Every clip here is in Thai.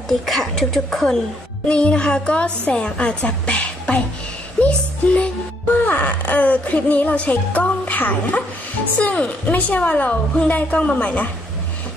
วัสดีค่ะทุกๆคน นี้นะคะก็แสงอาจจะแปลกไปนิดนึงว่าเออคลิปนี้เราใช้กล้องถ่ายนะคะซึ่งไม่ใช่ว่าเราเพิ่งได้กล้องมาใหม่นะ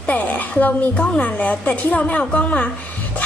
แต่เรามีกล้องนานแล้ว แต่ที่เราไม่เอากล้องมา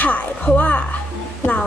ถ่าย เพราะว่าเรา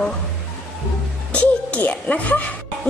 ขี้เกียจนะคะ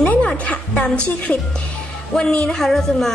แน่นอนค่ะตามชื่อคลิป วันนี้นะคะเราจะมา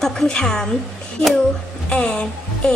ตอบคำถาม Q and A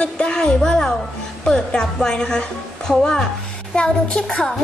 นึกได้ว่าเราเปิดรับไว้นะคะ เพราะว่าเราดูคลิปของ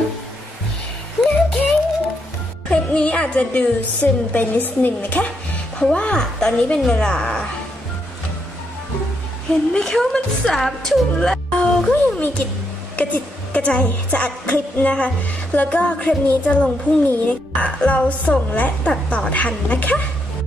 น้ำแข็งคลิปนี้อาจจะดูซึมไปนิดหนึ่งนะคะ เพราะว่าตอนนี้เป็นเวลา เห็นไหมคะว่ามันสามทุ่มแล้วเราก็ยังมีกิจกระจิตกระใจจะอัดคลิปนะคะ แล้วก็คลิปนี้จะลงพรุ่งนี้นะคะเราส่งและตัดต่อทันนะคะ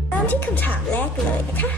เริ่มที่คำถามแรกเลยนะคะ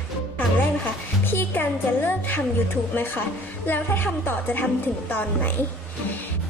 คำถามแรกนะคะ พี่กันจะเลิกทำ YouTube ไหมคะ แล้วถ้าทำต่อจะทำถึงตอนไหน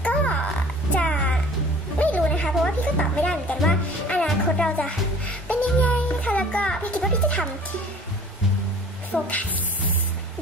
ก็จะไม่รู้นะคะ เพราะว่าพี่ก็ตอบไม่ได้เหมือนกันว่า อนาคตเราจะเป็นยังไงค่ะแล้วก็พี่คิดว่าพี่จะทำโฟกัส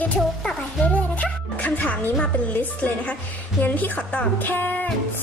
YouTube ต่อไปเรื่อยๆนะคะคำถามนี้มาเป็นลิสต์เลยนะคะ งั้นพี่ขอตอบแค่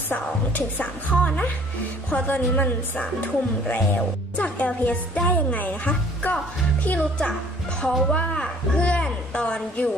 2ถึง3ข้อนะ เพราะตอนนี้มัน3ทุ่มแล้ว จาก LPS ได้ยังไงนะคะ ก็พี่รู้จัก เพราะว่าเพื่อนตอนอยู่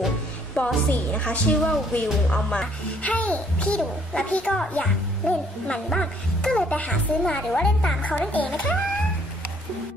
ป .4 นะคะ ชื่อว่าวิวเอามา ให้พี่ดูแล้วพี่ก็อยากเล่นมันบ้าง ก็เลยไปหาซื้อมาหรือว่าเล่นตามเขานั่นเองนะคะ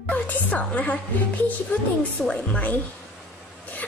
ข้อที่สองนะคะ พี่คิดว่าตัวเองสวยไหม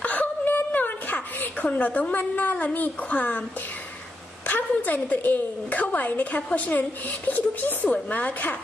อ๋อแน่นอนค่ะ คนเราต้องมั่นหน้าและมีความภาคภูมิใจในตัวเองเข้าไว้นะคะ เพราะฉะนั้นพี่คิดว่าพี่สวยมากค่ะ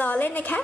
รอเล่นนะคะ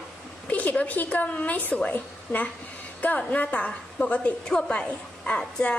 พี่คิดว่าพี่ก็ไม่สวยนะ ก็หน้าตาปกติทั่วไป อาจจะ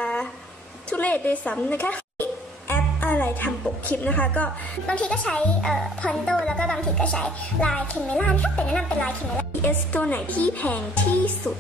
ทุเรศด้วยซ้ำนะคะแอปอะไรทำปกคลิปนะคะ ก็บางทีก็ใช้เอ่อพอนโตแล้วก็บางทีก็ใช้ลายเคมเมล่านะคะแต่แนะนำเป็นลายเคมเมล่า PS ตัวไหนที่แพงที่สุด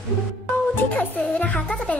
ที่เคยซื้อนะคะก็จะเป็น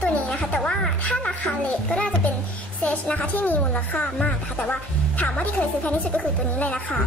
ตัวนี้นะคะ แต่ว่าถ้าราคาเลทก็น่าจะเป็นเซชนะคะ ที่มีมูลค่ามากนะคะแต่ว่าถามว่าที่เคยซื้อแพงที่สุดก็คือตัวนี้เลยราคา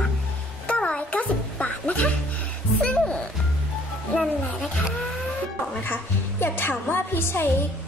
990 บาทนะคะ ซึ่งนั่นแหละนะคะ บอกนะคะ อยากถามว่าพี่ใช้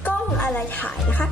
กล้องอะไรถ่ายนะคะ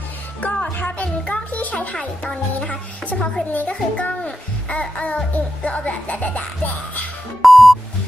ก็ถ้าเป็นกล้องที่ใช้ถ่ายตอนนี้นะคะ เฉพาะคลิปนี้ก็คือกล้องเอ่อเอ่ออิงเออแบบแบบแบบแบบ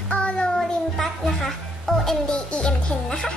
โอโลลิมปัสนะคะ OMD EM10 นะคะ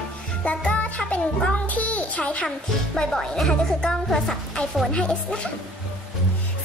แล้วก็ถ้าเป็นกล้องที่ใช้ทำบ่อยๆนะคะ ก็คือกล้องโทรศัพท์ iPhone 5s นะคะ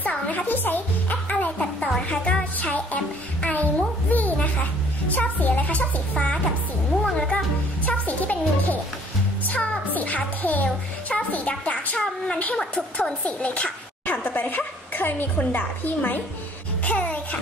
สองนะคะที่ใช้แอปอะไรตัดต่อนะคะ ก็ใช้แอป iMovie ชอบสีอะไรคะ ชอบสีฟ้ากับสีม่วง แล้วก็ชอบสีที่เป็นวินเทจชอบสีพาสเทล ชอบสีดักดักชอบมันให้หมดทุกโทนสีเลยค่ะ ถามต่อไปนะคะ เคยมีคนด่าพี่ไหม เคยค่ะ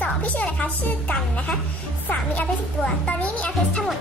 สองพี่ชื่ออะไรคะ ชื่อกันนะคะสามมีอปเปิลสิบตัว ตอนนี้มีอปเปิลทั้งหมด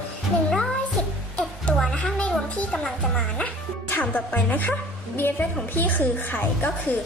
111ตัวนะคะไม่รวมที่กำลังจะมานะ ถามต่อไปนะคะ BFF ของพี่คือใครก็คือ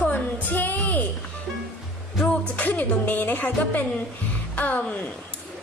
คนที่รูปจะขึ้นอยู่ตรงนี้นะคะ ก็เป็น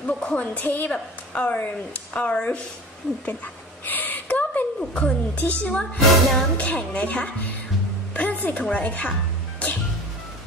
บุคคลที่แบบเออเออเป็นก็เป็นบุคคลที่ชื่อว่าน้ำแข็งนะคะ เพื่อนสนิทของเราเองค่ะ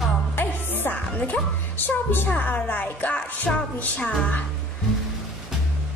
สองเอ้ยสามนะคะ ชอบวิชาอะไรก็ชอบวิชา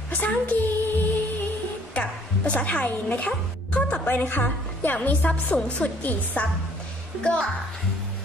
ภาษาอังกฤษกับภาษาไทยนะคะ ข้อต่อไปนะคะ อยากมีซับสูงสุดกี่ซับก็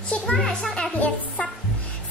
คิดว่าช่าง LPS สัก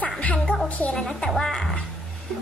สามพันก็โอเคแล้วนะ แต่ว่า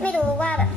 ไม่รู้ว่าแบบ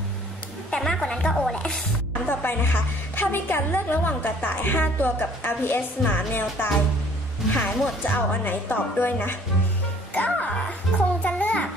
แต่มากกว่านั้นก็โอแหละถามต่อไปนะคะ ถ้ามีการเลือกระหว่างกระต่าย 5 ตัวกับ RPS หมาแมวตาย หายหมดจะเอาอันไหนตอบด้วยนะ ก็คงจะเลือก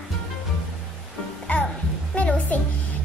เออไม่รู้สิ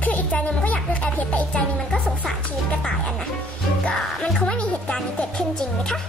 คืออีกใจหนึงมันก็อยากเลือก LPS แต่อีกใจหนึงมันก็สงสารชีวิตกระต่ายอันนะก็มันคงไม่มีเหตุการณ์นี้เกิดขึ้นจริงนะคะ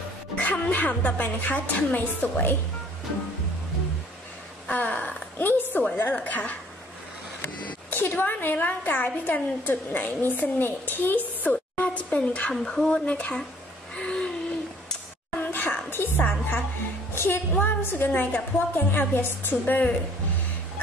คำถามต่อไปนะคะทำไมสวยอ่านี่สวยแล้วเหรอคะ คิดว่าในร่างกายพี่กันจุดไหนมีเสน่ห์ที่สุดน่าจะเป็นคำพูดนะคะคำถามที่สามคะคิดว่ารู้สึกยังไงกับพวกแก๊ง LPS Tuber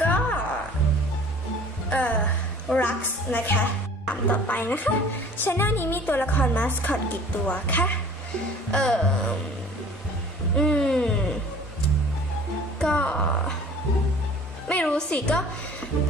ก็เอ่อรักนะคะถามต่อไปนะคะช anel นี้มีตัวละครมาสคอตกี่ตัวคะเอ่ออืม ก็ สิก็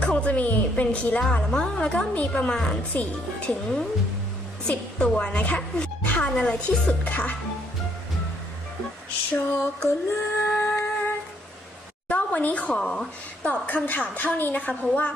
คงจะมีเป็นคีล่าละมั้งแล้วก็มีประมาณ 4 ถึง 10 ตัวนะคะ ทานอะไรที่สุดคะช็อกโกแลตก็วันนี้ขอตอบคำถามเท่านี้นะคะ เพราะว่า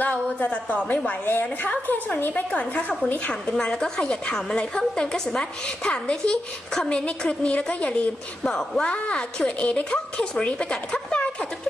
เราจะตัดต่อไม่ไหวแล้วนะคะ โอเคส่วนนี้ไปก่อนค่ะขอบคุณที่ถามกันมา แล้วก็ใครอยากถามอะไรเพิ่มเติมก็สามารถถามได้ที่คอมเมนต์ในคลิปนี้แล้วก็อย่าลืมบอกว่า Q&A ด้วยค่ะ เคสวัสดีไปก่อนนะคะบายบายค่ะจุ๊บ